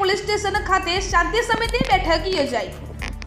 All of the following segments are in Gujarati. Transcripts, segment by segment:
પોલીસ સ્ટેશન ખાતે શાંતિ સમિતિ બેઠક યોજાઈ.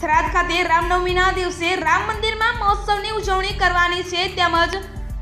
થરાદ ખાતે રામનવમીના દિવસે રામ મંદિરમાં મહોત્સવની ઉજવણી કરવાની છે તેમજ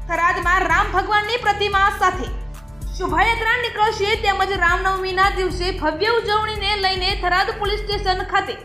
થરાદમાં રામ ભગવાનની પ્રતિમા સાથે. શોભાયાત્રા નીકળશે તેમજ રામનવમીના દિવસે ભવ્ય ઉજવણીને લઈને થરાદ પોલીસ સ્ટેશન ખાતે.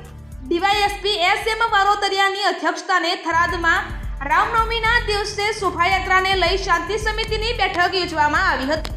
ડીવાયએસપી એસ એમ વારોતરિયાની અધ્યક્ષતાને થરાદમાં રામનવમીના દિવસે શોભાયાત્રાને લઈ શાંતિ સમિતિની બેઠક યોજવામાં આવી હતી.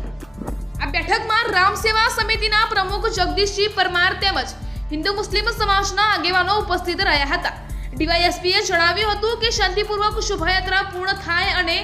બેઠકમાં રામ સેવા સમિતિના પ્રમુખ જગદીશજી પરમાર તેમજ હિન્દુ મુસ્લિમ સમાજના આગેવાનો ઉપસ્થિત રહ્યા હતા. ડીવાયએસપીએ જણાવ્યું હતું કે શાંતિપૂર્વક શોભાયાત્રા પૂર્ણ થાય અને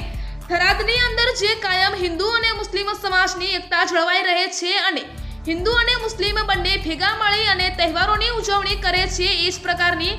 થરાદની અંદર જે કાયમ હિન્દુ અને મુસ્લિમ સમાજની એકતા જળવાઈ રહે છે અને હિન્દુ અને મુસ્લિમ બંને ભેગા મળી અને તહેવારોની ઉજવણી કરે છે, એ જ પ્રકારની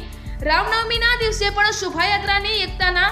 રામનવમીના દિવસે પણ શોભાયાત્રાની એકતાના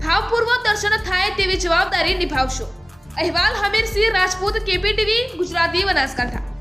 ભાવપૂર્વક દર્શન થાય તેવી જવાબદારી નિભાવશો. અહેવાલ હમીરસિંહ રાજપૂત કેપીટીવી ગુજરાતી બનાસકાંઠા